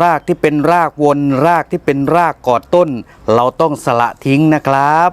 รากที่เป็นรากวนรากที่เป็นรากกอดต้น เราต้องสละทิ้งนะครับ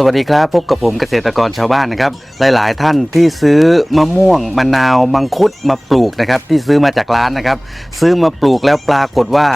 สวัสดีครับ พบกับผมเกษตรกรชาวบ้านนะครับ หลาย ๆ ท่านที่ซื้อมะม่วงมะนาวมังคุดมาปลูกนะครับ ที่ซื้อมาจากร้านนะครับ ซื้อมาปลูกแล้วปรากฏว่า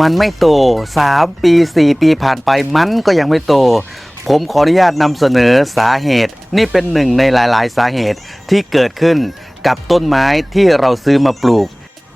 มันไม่โต 3 ปี 4 ปีผ่านไปมันก็ยังไม่โต ผมขออนุญาตนำเสนอสาเหตุ นี่เป็นหนึ่งในหลาย ๆ สาเหตุที่เกิดขึ้นกับต้นไม้ที่เราซื้อมาปลูก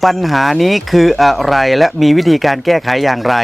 ปัญหานี้คืออะไรและมีวิธีการแก้ไขอย่างไร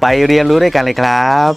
ไปเรียนรู้ด้วยกันเลยครับ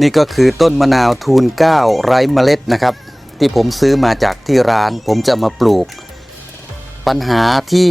นี่ก็คือต้นมะนาวทูล9ไร้เมล็ดนะครับ ที่ผมซื้อมาจากที่ร้านผมจะมาปลูก ปัญหาที่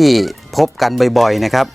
พบกันบ่อย ๆ นะครับ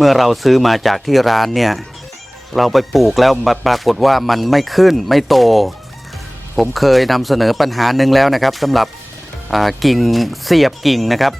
เมื่อเราซื้อมาจากที่ร้านเนี่ย เราไปปลูกแล้วมาปรากฏว่ามันไม่ขึ้นไม่โต ผมเคยนำเสนอปัญหาหนึ่งแล้วนะครับสำหรับกิ่งเสียบกิ่งนะครับ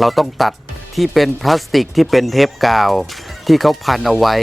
เราต้องตัดที่เป็นพลาสติกที่เป็นเทปกาว ที่เขาพันเอาไว้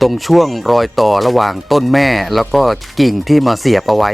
ตรงช่วงรอยต่อระหว่างต้นแม่ แล้วก็กิ่งที่มาเสียบเอาไว้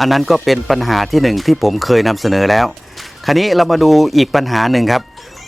อันนั้นก็เป็นปัญหาที่หนึ่งที่ผมเคยนำเสนอแล้ว คราวนี้เรามาดูอีกปัญหาหนึ่งครับ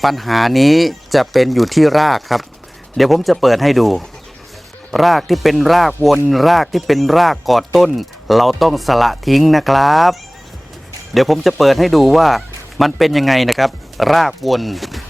ปัญหานี้จะเป็นอยู่ที่รากครับ เดี๋ยวผมจะเปิดให้ดู รากที่เป็นรากวน รากที่เป็นรากกอดต้น เราต้องสละทิ้งนะครับ เดี๋ยวผมจะเปิดให้ดูว่ามันเป็นยังไงนะครับ รากวน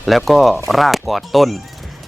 แล้วก็รากกอดต้น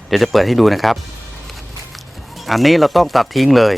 เดี๋ยวจะเปิดให้ดูนะครับ อันนี้เราต้องตัดทิ้งเลย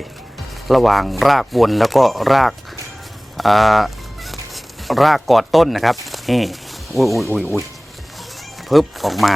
ระหว่างรากวนแล้วก็รากรากกอดต้นนะครับนี่อุ้ยอุ้ยอุ้ยอุ้ยพึบออกมา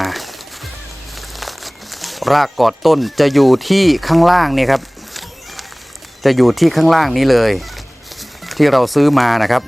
รากกอดต้นจะอยู่ที่ข้างล่างนี่ครับ จะอยู่ที่ข้างล่างนี้เลย ที่เราซื้อมานะครับ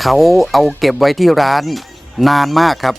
เขาเอาเก็บไว้ที่ร้านนานมากครับ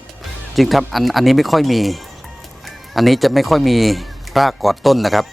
จึงทำอันอันนี้ไม่ค่อยมี อันนี้จะไม่ค่อยมีรากกอดต้นนะครับ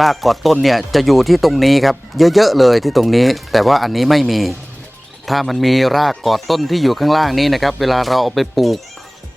รากกอดต้นเนี่ยจะอยู่ที่ตรงนี้ครับ เยอะๆเลยที่ตรงนี้ แต่ว่าอันนี้ไม่มี ถ้ามันมีรากกอดต้นที่อยู่ข้างล่างนี้นะครับ เวลาเราเอาไปปลูก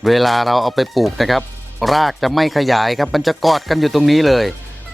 เวลาเราเอาไปปลูกนะครับ รากจะไม่ขยายครับ มันจะกอดกันอยู่ตรงนี้เลย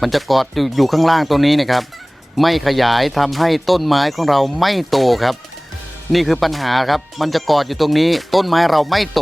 มันจะกอดอยู่ข้างล่างตัวนี้นะครับ ไม่ขยายทำให้ต้นไม้ของเราไม่โตครับ นี่คือปัญหาครับ มันจะกอดอยู่ตรงนี้ ต้นไม้เราไม่โต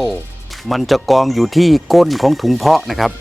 มันจะกองอยู่ที่ก้นของถุงเพาะนะครับ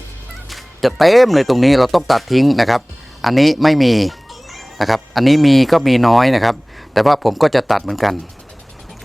จะเต็มเลยตรงนี้เราต้องตัดทิ้งนะครับ อันนี้ไม่มีนะครับ อันนี้มีก็มีน้อยนะครับ แต่ว่าผมก็จะตัดเหมือนกัน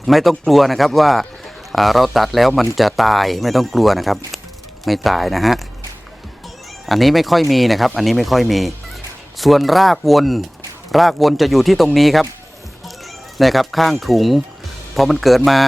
ไม่ต้องกลัวนะครับว่าเราตัดแล้วมันจะตายไม่ต้องกลัวนะครับ ไม่ตายนะฮะ อันนี้ไม่ค่อยมีนะครับ อันนี้ไม่ค่อยมี ส่วนรากวนรากวนจะอยู่ที่ตรงนี้ครับนะครับข้างถุงพอมันเกิดมา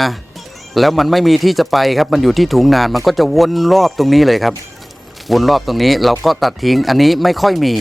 แล้วมันไม่มีที่จะไปครับ มันอยู่ที่ถุงนานมันก็จะวนรอบตรงนี้เลยครับ วนรอบตรงนี้เราก็ตัดทิ้งอันนี้ไม่ค่อยมี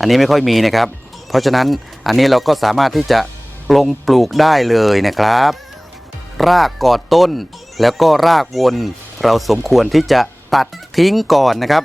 อันนี้ไม่ค่อยมีนะครับ เพราะฉะนั้นอันนี้เราก็สามารถที่จะลงปลูกได้เลยนะครับ รากกอดต้น แล้วก็รากวนเราสมควรที่จะตัดทิ้งก่อนนะครับ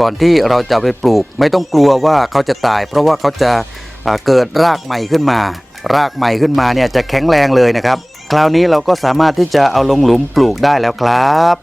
ก่อนที่เราจะไปปลูก ไม่ต้องกลัวว่าเขาจะตาย เพราะว่าเขาจะเกิดรากใหม่ขึ้นมา รากใหม่ขึ้นมาเนี่ยจะแข็งแรงเลยนะครับ คราวนี้เราก็สามารถที่จะเอาลงหลุมปลูกได้แล้วครับ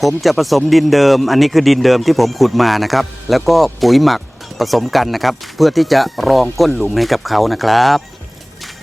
ผมจะผสมดินเดิม อันนี้คือดินเดิมที่ผมขุดมานะครับ แล้วก็ปุ๋ยหมักผสมกันนะครับ เพื่อที่จะรองก้นหลุมให้กับเขานะครับ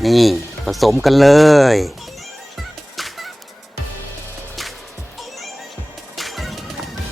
นี่ผสมกันเลย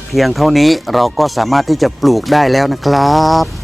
เพียงเท่านี้เราก็สามารถที่จะปลูกได้แล้วนะครับ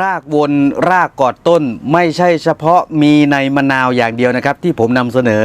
รากวนรากกอดต้น ไม่ใช่เฉพาะมีในมะนาวอย่างเดียวนะครับ ที่ผมนำเสนอ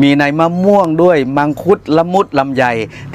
มีในมะม่วงด้วยมังคุดละมุดลำไย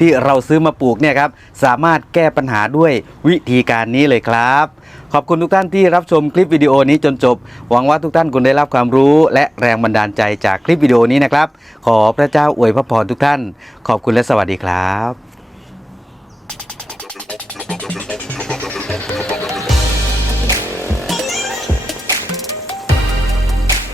ที่เราซื้อมาปลูกเนี่ยครับสามารถแก้ปัญหาด้วยวิธีการนี้เลยครับ ขอบคุณทุกท่านที่รับชมคลิปวิดีโอนี้จนจบ หวังว่าทุกท่านคงได้รับความรู้และแรงบันดาลใจจากคลิปวิดีโอนี้นะครับ ขอพระเจ้าอวยพระพรทุกท่าน ขอบคุณและสวัสดีครับ